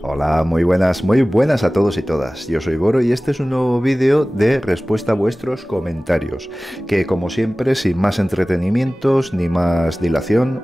Hola, muy buenas, muy buenas a todos y todas. Yo soy Boro y este es un nuevo vídeo de respuesta a vuestros comentarios, que como siempre, sin más entretenimientos ni más dilación,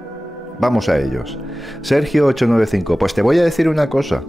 vamos a ellos. Sergio895, pues te voy a decir una cosa.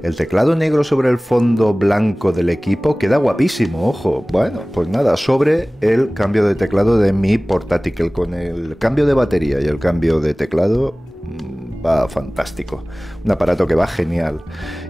El teclado negro sobre el fondo blanco del equipo queda guapísimo, ojo. Bueno, pues nada, sobre el cambio de teclado de mi portátil, con el cambio de batería y el cambio de teclado mm, va fantástico. Un aparato que va genial.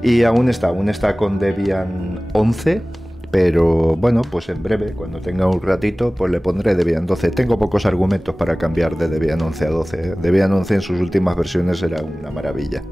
Y aún está, aún está con Debian 11, pero bueno, pues en breve, cuando tenga un ratito, pues le pondré Debian 12. Tengo pocos argumentos para cambiar de Debian 11 a 12. ¿eh? Debian 11 en sus últimas versiones era una maravilla.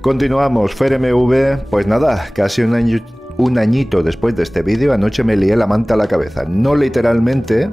Continuamos, FRMV, pues nada, casi un, un añito después de este vídeo, anoche me lié la manta a la cabeza. No literalmente,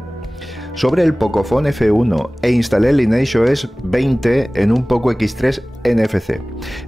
sobre el Pocophone F1 e instalé Lineage OS 20 en un Poco X3 NFC.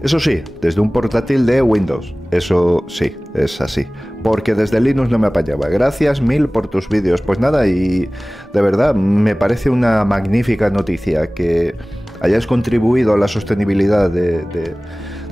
Eso sí, desde un portátil de Windows. Eso sí, es así. Porque desde Linux no me apañaba. Gracias mil por tus vídeos. Pues nada, y de verdad me parece una magnífica noticia que hayas contribuido a la sostenibilidad de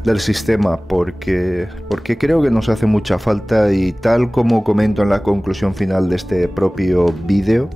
del sistema porque, porque creo que nos hace mucha falta y tal como comento en la conclusión final de este propio vídeo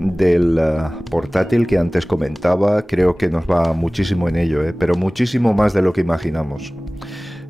del uh, portátil que antes comentaba, creo que nos va muchísimo en ello, ¿eh? pero muchísimo más de lo que imaginamos.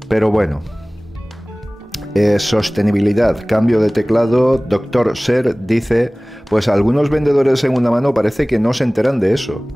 Pero bueno, eh, sostenibilidad, cambio de teclado, Doctor Ser dice, pues algunos vendedores de segunda mano parece que no se enteran de eso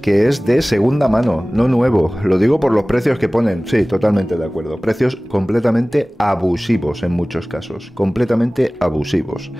que es de segunda mano, no nuevo. Lo digo por los precios que ponen. Sí, totalmente de acuerdo. Precios completamente abusivos en muchos casos. Completamente abusivos.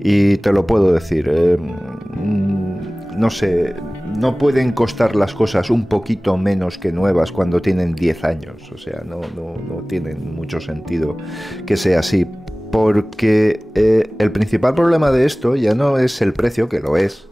Y te lo puedo decir. Eh, mm, no sé, no pueden costar las cosas un poquito menos que nuevas cuando tienen 10 años. O sea, no, no, no tienen mucho sentido que sea así. Porque eh, el principal problema de esto ya no es el precio, que lo es,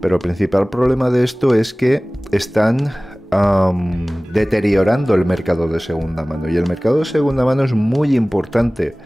pero el principal problema de esto es que están deteriorando el mercado de segunda mano. Y el mercado de segunda mano es muy importante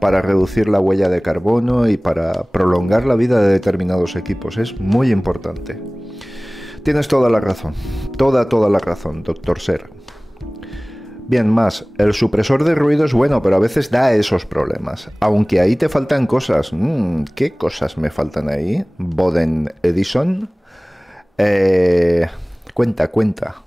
para reducir la huella de carbono y para prolongar la vida de determinados equipos. Es muy importante. Tienes toda la razón. Toda, toda la razón, doctor Ser. Bien, más, el supresor de ruido es bueno, pero a veces da esos problemas. Aunque ahí te faltan cosas. Mm, ¿Qué cosas me faltan ahí? Boden Edison. Eh, cuenta, cuenta.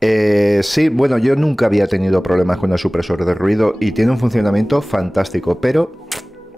Eh, sí, bueno, yo nunca había tenido problemas con el supresor de ruido y tiene un funcionamiento fantástico, pero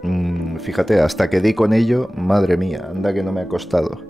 mm, fíjate, hasta que di con ello, madre mía, anda que no me ha costado.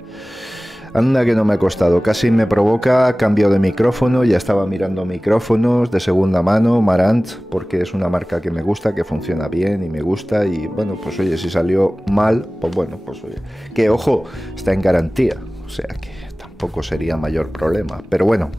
Anda que no me ha costado, casi me provoca cambio de micrófono, ya estaba mirando micrófonos de segunda mano, Marant, porque es una marca que me gusta, que funciona bien y me gusta y bueno, pues oye, si salió mal, pues bueno, pues oye, que ojo, está en garantía, o sea que tampoco sería mayor problema, pero bueno,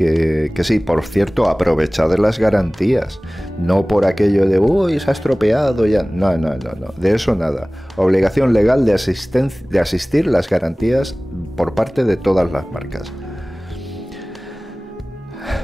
que, sí, por cierto, aprovechad las garantías, no por aquello de, uy, se ha estropeado ya, no, no, no, no, de eso nada. Obligación legal de, de asistir las garantías por parte de todas las marcas.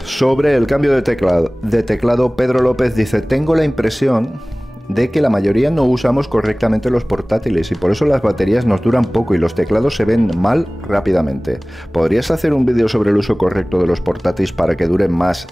Sobre el cambio de teclado, de teclado, Pedro López dice, tengo la impresión de que la mayoría no usamos correctamente los portátiles y por eso las baterías nos duran poco y los teclados se ven mal rápidamente. ¿Podrías hacer un vídeo sobre el uso correcto de los portátiles para que duren más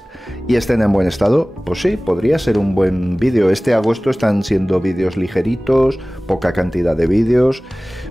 y estén en buen estado? Pues sí, podría ser un buen vídeo. Este agosto están siendo vídeos ligeritos, poca cantidad de vídeos,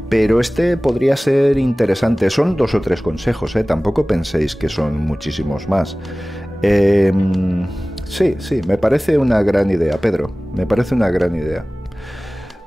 pero este podría ser interesante. Son dos o tres consejos, ¿eh? tampoco penséis que son muchísimos más. Eh, Sí, sí, me parece una gran idea, Pedro. Me parece una gran idea.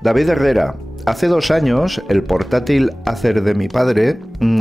David Herrera, hace dos años el portátil Acer de mi padre, mm,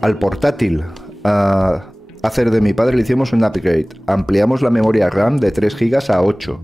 al portátil Acer de mi padre le hicimos un upgrade. Ampliamos la memoria RAM de 3 GB a 8.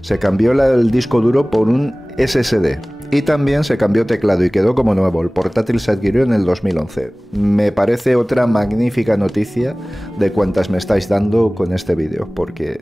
Se cambió el disco duro por un SSD. Y también se cambió teclado y quedó como nuevo. El portátil se adquirió en el 2011. Me parece otra magnífica noticia de cuantas me estáis dando con este vídeo, porque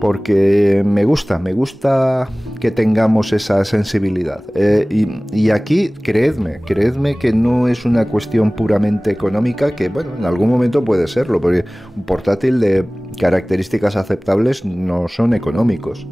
porque me gusta, me gusta que tengamos esa sensibilidad. Eh, y, y, aquí, creedme, creedme que no es una cuestión puramente económica, que bueno, en algún momento puede serlo, porque un portátil de características aceptables no son económicos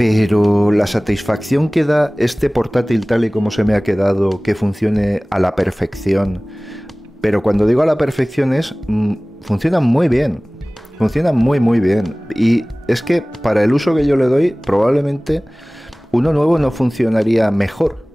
pero la satisfacción que da este portátil tal y como se me ha quedado, que funcione a la perfección, pero cuando digo a la perfección es, mm, funciona muy bien, Funciona muy muy bien. Y es que para el uso que yo le doy, probablemente uno nuevo no funcionaría mejor.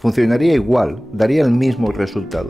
Funcionaría igual, daría el mismo resultado.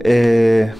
Eh,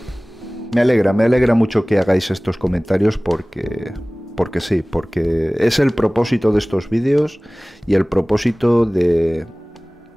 me alegra, me alegra mucho que hagáis estos comentarios porque, porque sí, porque es el propósito de estos vídeos y el propósito de,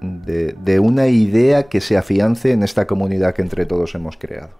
de, una idea que se afiance en esta comunidad que entre todos hemos creado.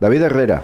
David Herrera.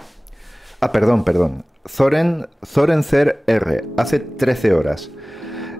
Ah, perdón, perdón. Zoren, Zorencer R. Hace 13 horas.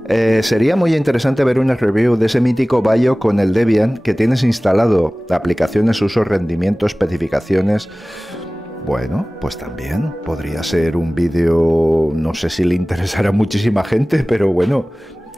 Eh, sería muy interesante ver una review de ese mítico Bayo con el Debian que tienes instalado. Aplicaciones, uso, rendimiento, especificaciones. Bueno, pues también podría ser un vídeo, no sé si le interesará a muchísima gente, pero bueno.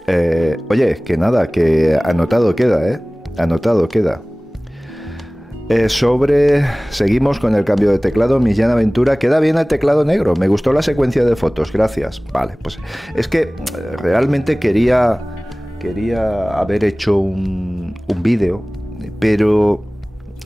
Eh, oye, que nada, que anotado queda, ¿eh? Anotado queda. Eh, sobre. Seguimos con el cambio de teclado. Millán Aventura. Queda bien el teclado negro. Me gustó la secuencia de fotos. Gracias. Vale, pues es que eh, realmente quería. Quería haber hecho un, un vídeo. Pero.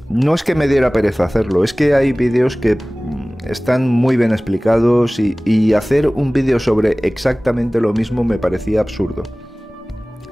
No es que me diera pereza hacerlo. Es que hay vídeos que mm, están muy bien explicados. Y, y hacer un vídeo sobre exactamente lo mismo me parecía absurdo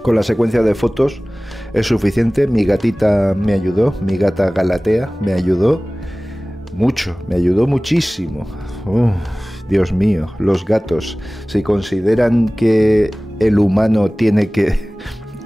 con la secuencia de fotos es suficiente. Mi gatita me ayudó, mi gata Galatea me ayudó mucho, me ayudó muchísimo. Dios mío, los gatos, si consideran que el humano tiene que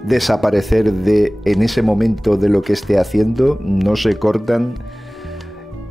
desaparecer de en ese momento de lo que esté haciendo, no se cortan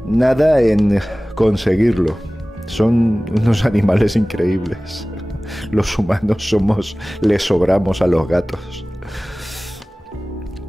nada en conseguirlo. Son unos animales increíbles. los humanos somos, le sobramos a los gatos.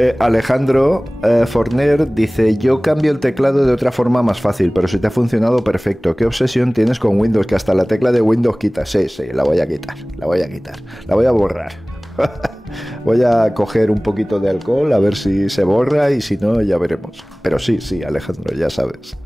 Eh, Alejandro eh, Forner dice, yo cambio el teclado de otra forma más fácil, pero si te ha funcionado perfecto. ¿Qué obsesión tienes con Windows? Que hasta la tecla de Windows quita. Sí, sí, la voy a quitar, la voy a quitar, la voy a borrar. voy a coger un poquito de alcohol a ver si se borra y si no, ya veremos. Pero sí, sí, Alejandro, ya sabes.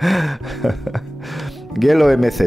Gelo MZ.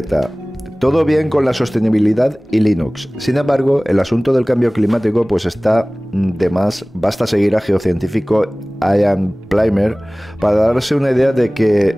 Todo bien con la sostenibilidad y Linux. Sin embargo, el asunto del cambio climático pues está de más. Basta seguir a geocientífico Ian Plimer para darse una idea de que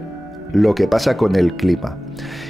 lo que pasa con el clima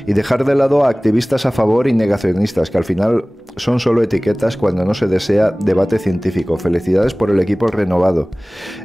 y dejar de lado a activistas a favor y negacionistas, que al final son solo etiquetas cuando no se desea debate científico. Felicidades por el equipo renovado.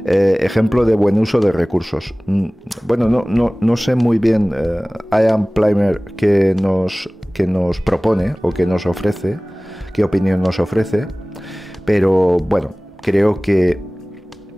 Eh, ejemplo de buen uso de recursos. Mm, bueno, no, no, no sé muy bien, eh, Ian Plimer, que nos que nos propone o que nos ofrece, qué opinión nos ofrece, pero bueno, creo que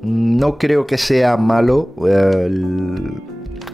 no creo que sea malo eh,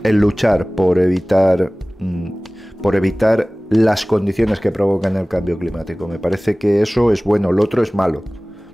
el, luchar por evitar mm, por evitar las condiciones que provocan el cambio climático. Me parece que eso es bueno, lo otro es malo.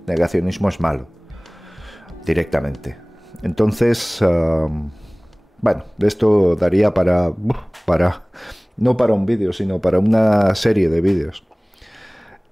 Negacionismo es malo, directamente. Entonces, bueno, esto daría para, para no para un vídeo, sino para una serie de vídeos.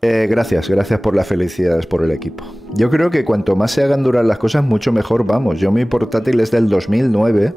Eh, gracias, gracias por las felicidades por el equipo. Yo creo que cuanto más se hagan durar las cosas, mucho mejor vamos. Yo mi portátil es del 2009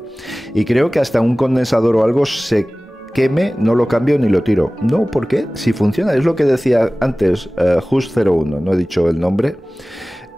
y creo que hasta un condensador o algo se queme, no lo cambio ni lo tiro. No, ¿por qué? Si funciona, es lo que decía antes uh, Just01, no he dicho el nombre.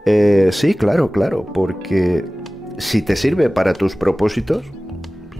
Eh, sí, claro, claro, porque si te sirve para tus propósitos,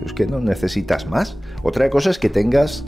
es que no necesitas más. Otra cosa es que tengas,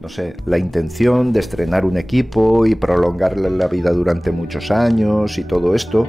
no sé, la intención de estrenar un equipo y prolongarle la vida durante muchos años y todo esto.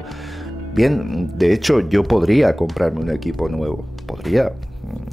Bien, de hecho yo podría comprarme un equipo nuevo, podría.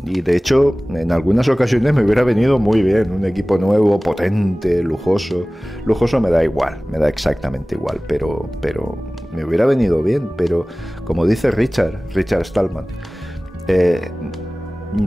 Y de hecho, en algunas ocasiones me hubiera venido muy bien un equipo nuevo, potente, lujoso. Lujoso me da igual, me da exactamente igual, pero, pero me hubiera venido bien. Pero como dice Richard, Richard Stallman, eh,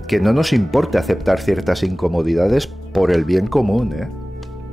que no nos importe aceptar ciertas incomodidades por el bien común, ¿eh?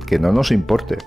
que no nos importe.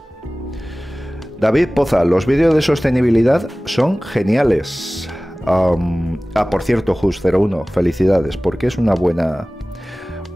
David Poza, los vídeos de sostenibilidad son geniales. Ah, por cierto, Just01, felicidades, porque es una buena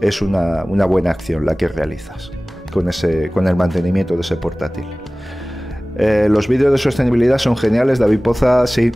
es una, una, buena acción la que realizas con, ese, con el mantenimiento de ese portátil. Eh, los vídeos de sostenibilidad son geniales, David Poza, sí,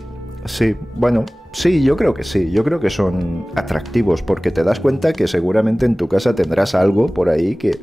sí, bueno, Sí, yo creo que sí, yo creo que son atractivos porque te das cuenta que seguramente en tu casa tendrás algo por ahí que,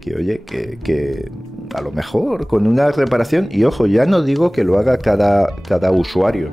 que oye, que, que, a lo mejor con una reparación, y ojo, ya no digo que lo haga cada, cada usuario,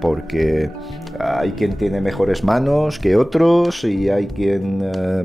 porque hay quien tiene mejores manos que otros y hay quien eh,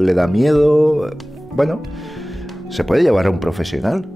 le da miedo, bueno, se puede llevar a un profesional.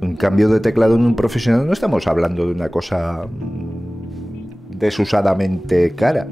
Un cambio de teclado en un profesional no estamos hablando de una cosa mm, desusadamente cara.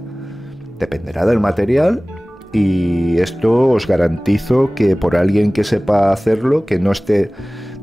Dependerá del material y esto os garantizo que por alguien que sepa hacerlo, que no esté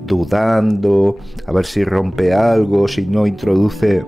dudando a ver si rompe algo, si no introduce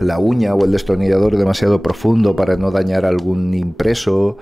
la uña o el destornillador demasiado profundo para no dañar algún impreso.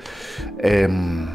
Em,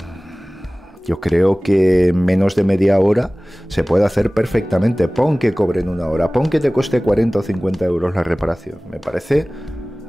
yo creo que en menos de media hora se puede hacer perfectamente. Pon que cobren una hora, pon que te cueste 40 o 50 euros la reparación. Me parece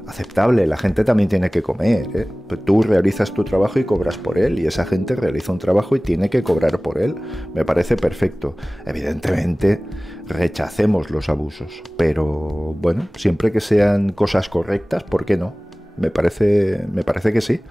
aceptable. La gente también tiene que comer. ¿eh? Tú realizas tu trabajo y cobras por él, y esa gente realiza un trabajo y tiene que cobrar por él. Me parece perfecto. Evidentemente, rechacemos los abusos, pero bueno, siempre que sean cosas correctas, ¿por qué no? Me parece, me parece que sí.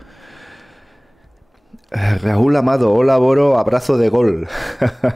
Raúl Amado, hola Boro, abrazo de gol.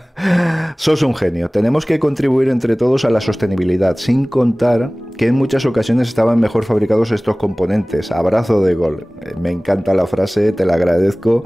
Sos un genio. Tenemos que contribuir entre todos a la sostenibilidad, sin contar que en muchas ocasiones estaban mejor fabricados estos componentes. Abrazo de gol. Eh, me encanta la frase, te la agradezco.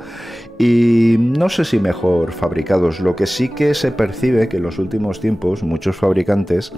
Y no sé si mejor fabricados. Lo que sí que se percibe que en los últimos tiempos muchos fabricantes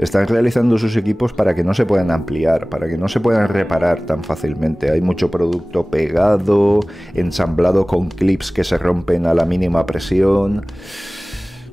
están realizando sus equipos para que no se puedan ampliar, para que no se puedan reparar tan fácilmente. Hay mucho producto pegado, ensamblado con clips que se rompen a la mínima presión.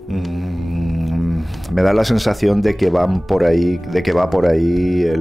Mm, me da la sensación de que van por ahí, de que va por ahí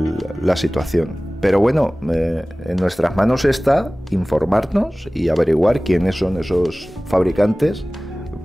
la situación. Pero bueno, eh, en nuestras manos está informarnos y averiguar quiénes son esos fabricantes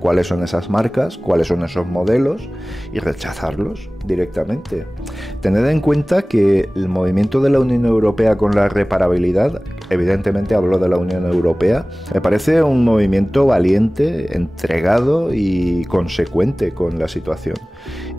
cuáles son esas marcas, cuáles son esos modelos y rechazarlos directamente. Tened en cuenta que el movimiento de la Unión Europea con la reparabilidad, evidentemente hablo de la Unión Europea, me parece un movimiento valiente, entregado y consecuente con la situación.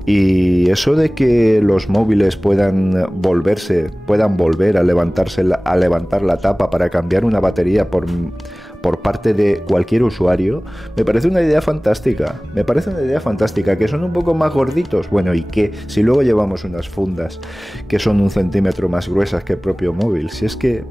Y eso de que los móviles puedan volverse, puedan volver a levantarse a levantar la tapa para cambiar una batería por por parte de cualquier usuario, me parece una idea fantástica. Me parece una idea fantástica. Que son un poco más gorditos. Bueno, ¿y qué? Si luego llevamos unas fundas que son un centímetro más gruesas que el propio móvil. Si es que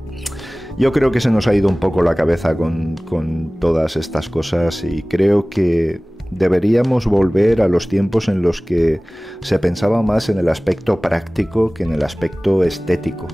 yo creo que se nos ha ido un poco la cabeza con, con todas estas cosas y creo que deberíamos volver a los tiempos en los que se pensaba más en el aspecto práctico que en el aspecto estético.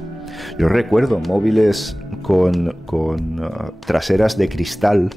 Yo recuerdo móviles con, uh, traseras de cristal,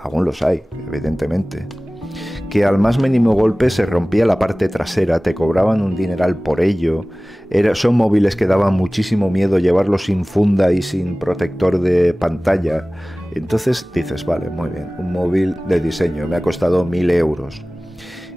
aún los hay, evidentemente, que al más mínimo golpe se rompía la parte trasera, te cobraban un dineral por ello. son móviles que daban muchísimo miedo llevarlos sin funda y sin protector de pantalla. Entonces dices, vale, muy bien, un móvil de diseño me ha costado mil euros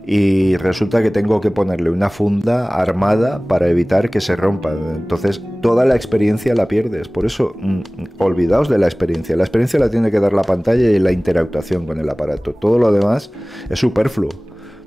y resulta que tengo que ponerle una funda armada para evitar que se rompa. Entonces toda la experiencia la pierdes. Por eso mm, olvidaos de la experiencia. La experiencia la tiene que dar la pantalla y la interactuación con el aparato. Todo lo demás es superfluo.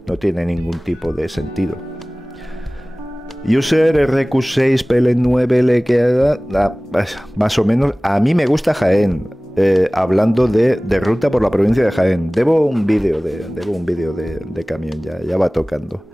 No tiene ningún tipo de sentido. User RQ6 PL9 le queda más o menos. A mí me gusta Jaén. Eh, hablando de, ruta por la provincia de Jaén. Debo un vídeo de, debo un vídeo de, camión, ya, ya va tocando.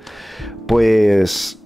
Pues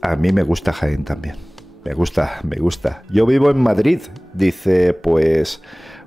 a mí me gusta Jaén también. Me gusta, me gusta. Yo vivo en Madrid, dice, pues,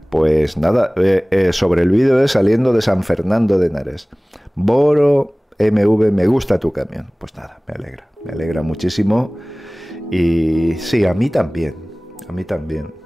pues nada, eh, eh, sobre el vídeo de saliendo de San Fernando de Henares. Boro MV, me gusta tu camión. Pues nada, me alegra, me alegra muchísimo. Y sí, a mí también, a mí también.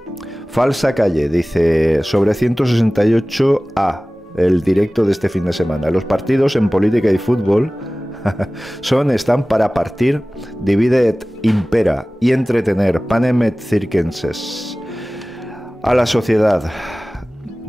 Falsa Calle dice sobre 168A, el directo de este fin de semana. Los partidos en política y fútbol son, están para partir, divide impera y entretener, panem et circenses. A la sociedad.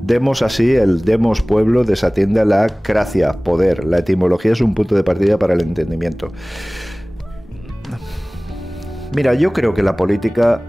Demos así, el demos pueblo desatiende a la gracia, poder. La etimología es un punto de partida para el entendimiento. Mira, yo creo que la política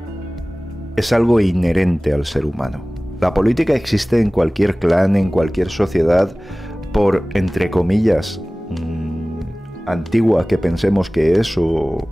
es algo inherente al ser humano. La política existe en cualquier clan, en cualquier sociedad, por, entre comillas, mm, antigua que pensemos que es o,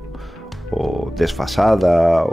desfasada.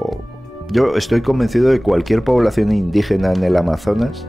Yo estoy convencido de que cualquier población indígena en el Amazonas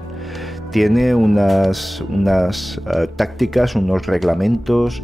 tiene unas, unas eh, tácticas, unos reglamentos,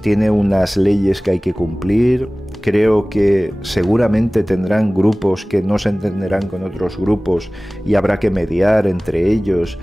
tiene unas leyes que hay que cumplir, creo que seguramente tendrán grupos que no se entenderán con otros grupos y habrá que mediar entre ellos.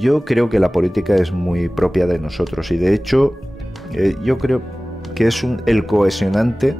Yo creo que la política es muy propia de nosotros y de hecho Eh, yo creo que es el cohesionante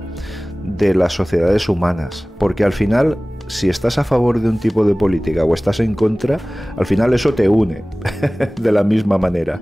de las sociedades humanas, porque al final si estás a favor de un tipo de política o estás en contra, al final eso te une de la misma manera.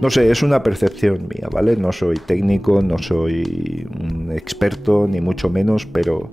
No sé, es una percepción mía, ¿vale? No soy técnico, no soy un experto, ni mucho menos, pero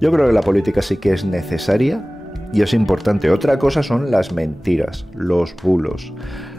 yo creo que la política sí que es necesaria y es importante. Otra cosa son las mentiras, los bulos,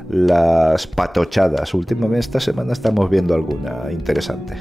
las patochadas. Últimamente esta semana estamos viendo alguna interesante.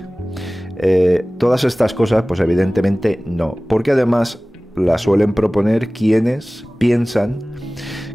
Eh, todas estas cosas, pues evidentemente no, porque además la suelen proponer quienes piensan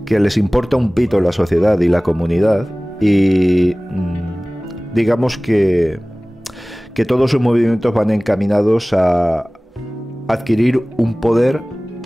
que les importa un pito la sociedad y la comunidad y mm, digamos que, que todos sus movimientos van encaminados a adquirir un poder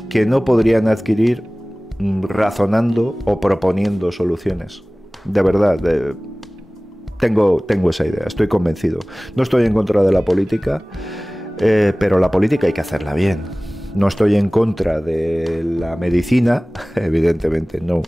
que no podrían adquirir mm, razonando o proponiendo soluciones. De verdad, tengo, tengo esa idea, estoy convencido. No estoy en contra de la política, eh, pero la política hay que hacerla bien no estoy en contra de la medicina, evidentemente no.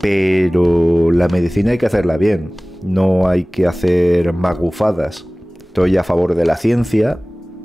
Pero la medicina hay que hacerla bien, no hay que hacer magufadas. Estoy a favor de la ciencia,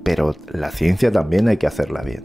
pero la ciencia también hay que hacerla bien.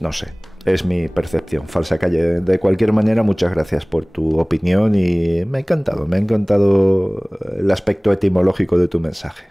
No sé, es mi percepción. Falsa calle. De cualquier manera, muchas gracias por tu opinión y me ha encantado, me ha encantado el aspecto etimológico de tu mensaje.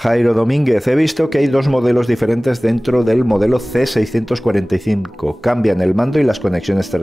Jairo Domínguez, he visto que hay dos modelos diferentes dentro del modelo C645. Cambian el mando y las conexiones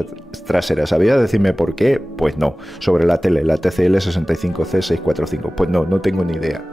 traseras. ¿Sabía decirme por qué? Pues no. Sobre la tele, la TCL 65C645. Pues no, no tengo ni idea.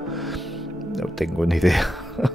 No tengo ni idea.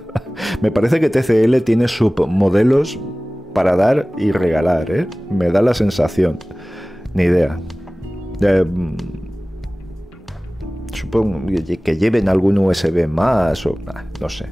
Me parece que TCL tiene submodelos para dar y regalar, ¿eh? Me da la sensación. Ni idea. Eh, que lleven algún USB más o no sé,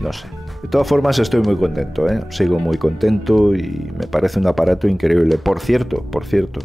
no sé. De todas formas estoy muy contento, ¿eh? sigo muy contento y me parece un aparato increíble. Por cierto, por cierto,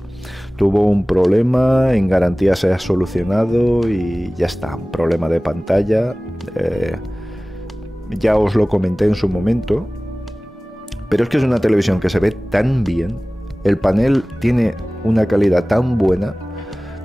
tuvo un problema, en garantía se ha solucionado y ya está, un problema de pantalla. Eh, ya os lo comenté en su momento, pero es que es una televisión que se ve tan bien, el panel tiene una calidad tan buena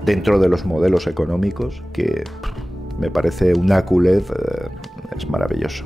dentro de los modelos económicos que me parece una QLED eh, es maravilloso.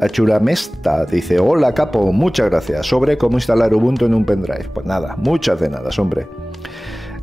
Achuramesta dice, hola capo, muchas gracias. Sobre cómo instalar Ubuntu en un pendrive. Pues nada, muchas de nada, hombre.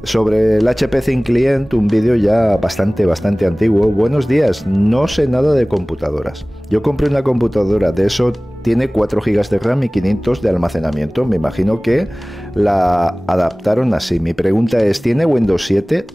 Sobre el HP Think Client, un vídeo ya bastante, bastante antiguo. Buenos días, no sé nada de computadoras. Yo compré una computadora de eso tiene 4 GB de RAM y 500 de almacenamiento. Me imagino que la adaptaron así. Mi pregunta es, ¿tiene Windows 7?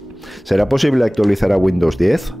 ¿Será posible actualizar a Windows 10?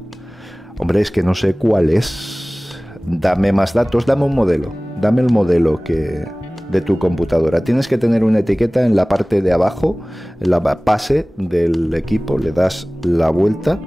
Hombre, es que no sé cuál es. Dame más datos, dame un modelo. Dame el modelo que de tu computadora. Tienes que tener una etiqueta en la parte de abajo, en la base del equipo, le das la vuelta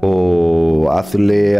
o hazle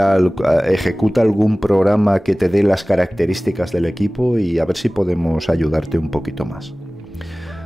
ejecuta algún programa que te dé las características del equipo y a ver si podemos ayudarte un poquito más.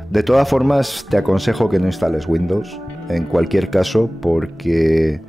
De todas formas, te aconsejo que no instales Windows en cualquier caso porque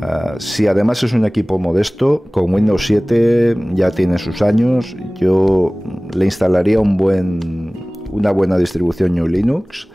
ah, si además es un equipo modesto, con Windows 7 ya tiene sus años, yo le instalaría una buena distribución New Linux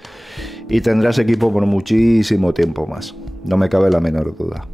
y tendrás equipo por muchísimo tiempo más. No me cabe la menor duda.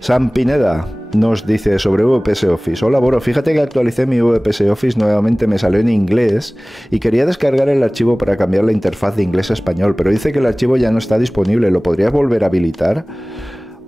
Sam Pineda nos dice sobre VPS Office. Hola, Boro, fíjate que actualicé mi VPS Office, nuevamente me salió en inglés y quería descargar el archivo para cambiar la interfaz de inglés a español, pero dice que el archivo ya no está disponible. ¿Lo podrías volver a habilitar?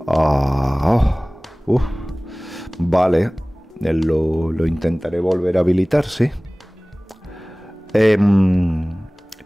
Ah, vale, lo, lo, intentaré volver a habilitar, sí. Em,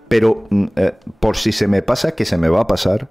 pero mm, eh, por si se me pasa, que se me va a pasar,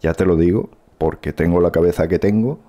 ya te lo digo, porque tengo la cabeza que tengo.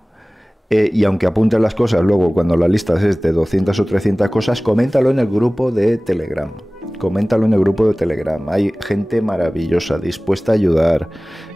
Eh, y aunque apunten las cosas, luego cuando la lista es de 200 o 300 cosas, coméntalo en el grupo de Telegram. Coméntalo en el grupo de Telegram. Hay gente maravillosa, dispuesta a ayudar,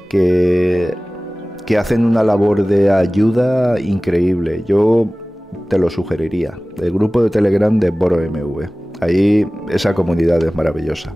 que, que hacen una labor de ayuda increíble. Yo te lo sugeriría. El grupo de Telegram de Boro MV. Ahí esa comunidad es maravillosa.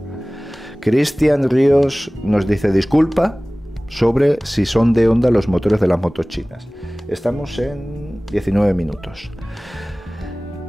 Cristian Ríos nos dice disculpa sobre si son de onda los motores de las motos chinas. Estamos en 19 minutos.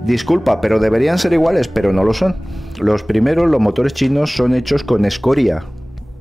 Disculpa, pero deberían ser iguales, pero no lo son. Los primeros, los motores chinos, son hechos con escoria.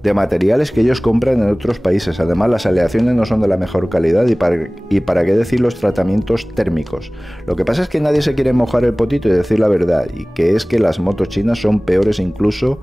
De materiales que ellos compran en otros países. Además, las aleaciones no son de la mejor calidad y para, y para qué decir los tratamientos térmicos. Lo que pasa es que nadie se quiere mojar el potito y decir la verdad, y que es que las motos chinas son peores incluso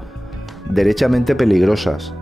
derechamente peligrosas.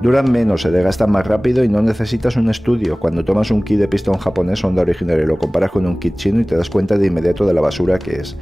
Duran menos, se desgastan más rápido y no necesitas un estudio. Cuando tomas un kit de pistón japonés Honda original y lo comparas con un kit chino y te das cuenta de inmediato de la basura que es.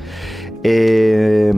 Eh,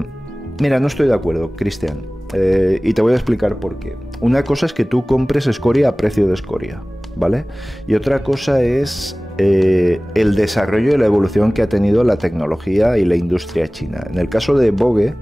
mira, no estoy de acuerdo, Cristian. Eh, y te voy a explicar por qué. Una cosa es que tú compres escoria a precio de escoria, ¿vale? Y otra cosa es eh, el desarrollo y la evolución que ha tenido la tecnología y la industria china. En el caso de Bogue,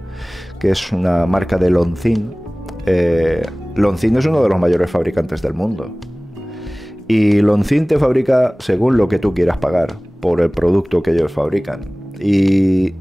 que es una marca de Lonzin, eh, Lonzin es uno de los mayores fabricantes del mundo. Y Lonzin te fabrica según lo que tú quieras pagar por el producto que ellos fabrican. Y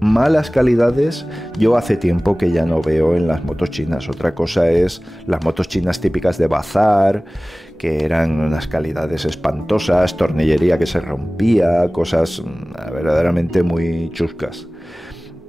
malas calidades yo hace tiempo que ya no veo en las motos chinas. Otra cosa es las motos chinas típicas de bazar, que eran unas calidades espantosas, tornillería que se rompía, cosas mm, verdaderamente muy chuscas.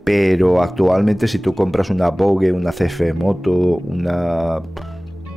Pero actualmente si tú compras una Vogue, una CF Moto, una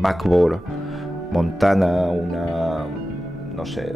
MacBook Montana, una no sé,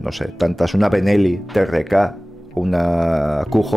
no sé, tantas, una Benelli TRK, una QJ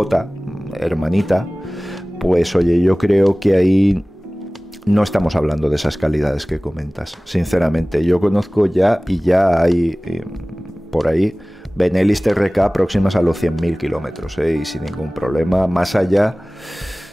hermanita, pues oye, yo creo que ahí no estamos hablando de esas calidades que comentas, sinceramente. Yo conozco ya y ya hay eh, por ahí Benelis TRK próximas a los 100.000 kilómetros ¿eh? y sin ningún problema, más allá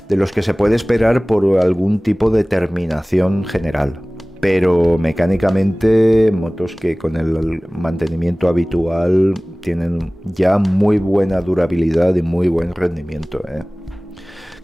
de los que se puede esperar por algún tipo de terminación general. Pero mecánicamente, motos que con el mantenimiento habitual tienen ya muy buena durabilidad y muy buen rendimiento. ¿eh?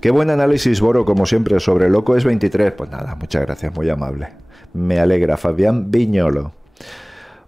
Qué buen análisis, Boro, como siempre, sobre Loco es 23. Pues nada, muchas gracias, muy amable. Me alegra, Fabián Viñolo.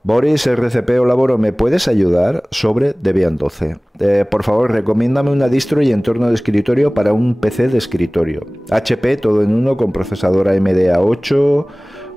Boris RCP o Laboro, ¿me puedes ayudar sobre Debian 12? Eh, por favor, recomiéndame una distro y entorno de escritorio para un PC de escritorio. HP, todo en uno, con procesador AMD A8,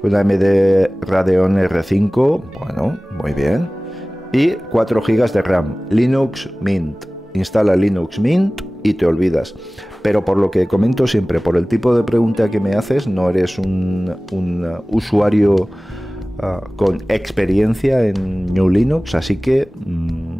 una AMD Radeon R5, bueno, muy bien. Y 4 GB de RAM, Linux Mint. Instala Linux Mint y te olvidas. Pero por lo que comento siempre, por el tipo de pregunta que me haces, no eres un, usuario Ah, con experiencia en New Linux, así que mm,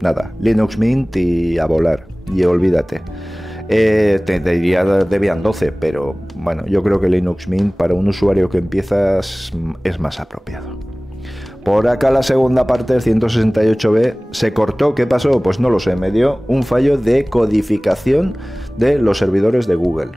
nada, Linux Mint y a volar, y olvídate. Eh, te, diría Debian 12, pero bueno, yo creo que Linux Mint para un usuario que empiezas es más apropiado. Por acá la segunda parte del 168B se cortó. ¿Qué pasó? Pues no lo sé. Me dio un fallo de codificación de los servidores de Google.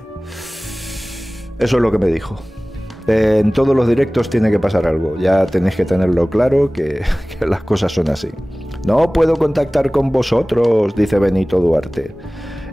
Eso es lo que me dijo en todos los directos tiene que pasar algo. Ya tenéis que tenerlo claro que, las cosas son así. No puedo contactar con vosotros, dice Benito Duarte.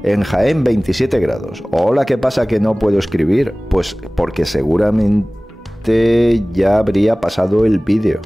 En Jaén 27 grados. Hola, ¿qué pasa que no puedo escribir? Pues porque seguramente ya habría pasado el vídeo.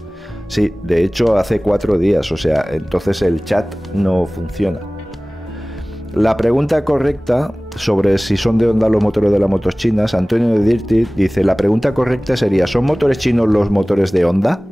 Sí, de hecho hace cuatro días, o sea, entonces el chat no funciona. La pregunta correcta sobre si son de onda los motores de las motos chinas, Antonio de Dirty dice, la pregunta correcta sería, ¿son motores chinos los motores de Honda?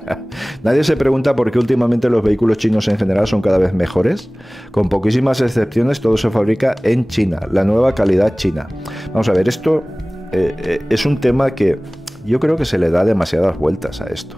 Nadie se pregunta por qué últimamente los vehículos chinos en general son cada vez mejores. Con poquísimas excepciones, todo se fabrica en China, la nueva calidad china. Vamos a ver, esto eh, eh, es un tema que yo creo que se le da demasiadas vueltas a esto.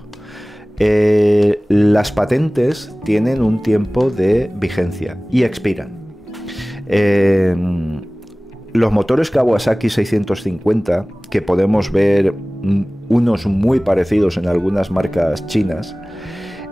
Eh, las patentes tienen un tiempo de vigencia y expiran. Los motores Kawasaki 650, que podemos ver unos muy parecidos en algunas marcas chinas,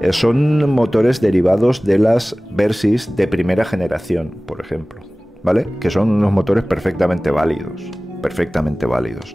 eh, son motores derivados de las Versys de primera generación, por ejemplo, ¿vale? Que son unos motores perfectamente válidos, perfectamente válidos.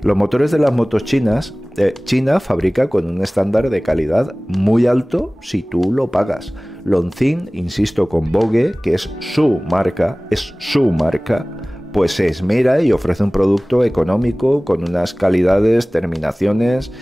Los motores de las motos chinas, eh, China fabrica con un estándar de calidad muy alto si tú lo pagas. Lonzin, insisto, con Vogue, que es su marca, es su marca, pues se esmera y ofrece un producto económico con unas calidades, terminaciones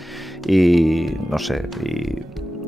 y no sé,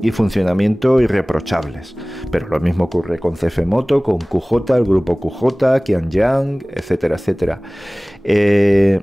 y, funcionamiento irreprochables. Pero lo mismo ocurre con CF Moto, con QJ, el grupo QJ, Qianyang, etcétera, etcétera. Eh,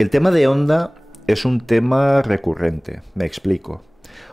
el tema de Honda es un tema recurrente, me explico.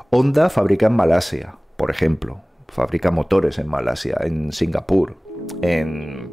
Honda fabrica en Malasia, por ejemplo, fabrica motores en Malasia, en Singapur, en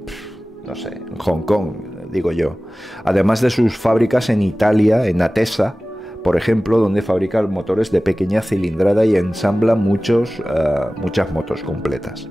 no sé, en Hong Kong, digo yo. Además de sus fábricas en Italia, en Atesa, por ejemplo, donde fabrica motores de pequeña cilindrada y ensambla muchos, eh, muchas motos completas.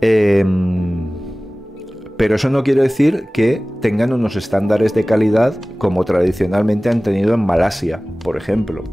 Em, pero eso no quiere decir que tengan unos estándares de calidad como tradicionalmente han tenido en Malasia, por ejemplo.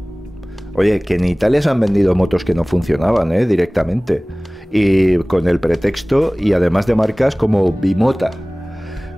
Oye, que en Italia se han vendido motos que no funcionaban ¿eh? directamente. Y con el pretexto, y además de marcas como Bimota,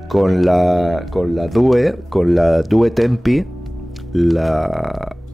con la, con la Due, con la Due Tempi,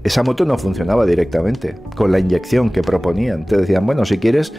esa moto no funcionaba directamente con la inyección que proponían. Te decían, bueno, si quieres,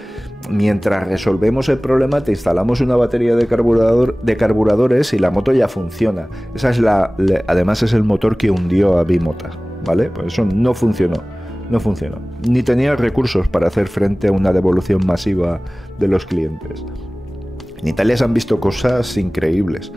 mientras resolvemos el problema, te instalamos una batería de, carburador, de carburadores y la moto ya funciona. Esa es la, además es el motor que hundió a Bimota, ¿vale? Pues eso no funcionó no funcionó. Ni tenía recursos para hacer frente a una devolución masiva de los clientes. En Italia se han visto cosas increíbles.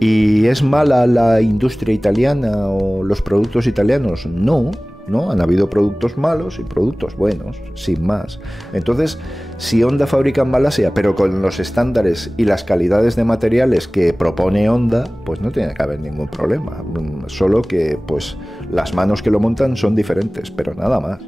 ¿Y es mala la industria italiana o los productos italianos? No, ¿no? Han habido productos malos y productos buenos, sin más. Entonces, si Honda fabrica en Malasia, pero con los estándares y las calidades de materiales que propone Honda, pues no tiene que haber ningún problema. Solo que, pues, las manos que lo montan son diferentes, pero nada más.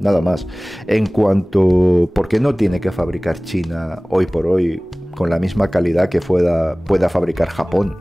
Nada más. En cuanto, ¿por qué no tiene que fabricar China hoy por hoy con la misma calidad que pueda, pueda fabricar Japón?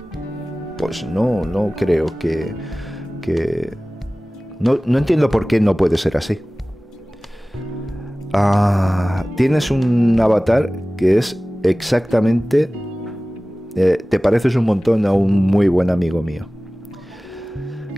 Pues no, no creo que, que no, entiendo por qué no puede ser así. Ah, tienes un avatar que es exactamente... Eh, te pareces un montón a un muy buen amigo mío.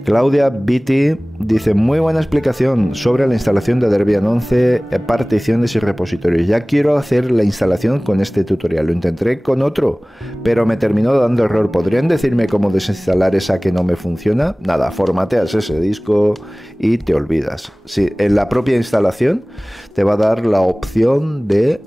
Claudia Vitti dice, muy buena explicación sobre la instalación de Debian 11, eh, particiones y repositorios. Ya quiero hacer la instalación con este tutorial. Lo intenté con otro, pero me terminó dando error. ¿Podrían decirme cómo desinstalar esa que no me funciona? Nada, formateas ese disco y te olvidas. Sí, en la propia instalación te va a dar la opción de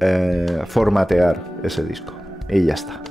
eh, formatear ese disco. Y ya está.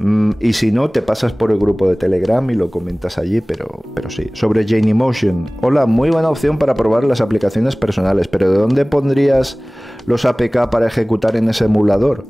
Mm, y si no, te pasas por el grupo de Telegram y lo comentas allí, pero, pero sí. Sobre Jane Emotion. Hola, muy buena opción para probar las aplicaciones personales, pero ¿de dónde pondrías los APK para ejecutar en ese emulador?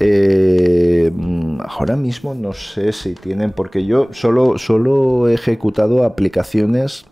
Eh, mm, ahora mismo no sé si tienen, porque yo solo, solo he ejecutado aplicaciones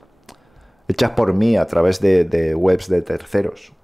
hechas por mí a través de, webs de terceros.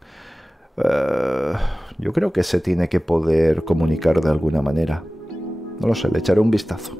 Eh, yo creo que se tiene que poder comunicar de alguna manera. No lo sé, le echaré un vistazo.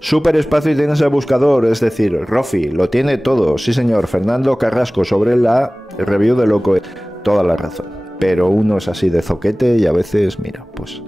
Super espacio y tienes el buscador, es decir, Rofi, lo tiene todo. Sí, señor, Fernando Carrasco sobre la review de Loco. Toda la razón. Pero uno es así de zoquete y a veces, mira, pues.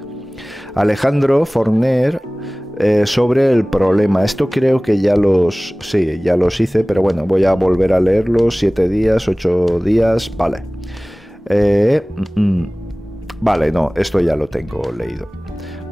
Alejandro Forner eh, sobre el problema. Esto creo que ya los. Sí, ya los hice, pero bueno, voy a volver a leerlos. Siete días, ocho días, vale. Eh, mm, mm. vale, no, esto ya lo tengo leído.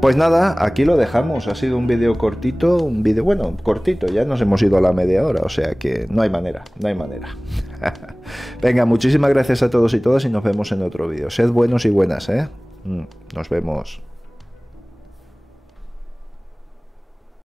Pues nada, aquí lo dejamos. Ha sido un vídeo cortito, un vídeo, bueno, cortito, ya nos hemos ido a la media hora, o sea que no hay manera, no hay manera. Venga, muchísimas gracias a todos y todas y nos vemos en otro vídeo. Sed buenos y buenas, ¿eh? Mm, nos vemos.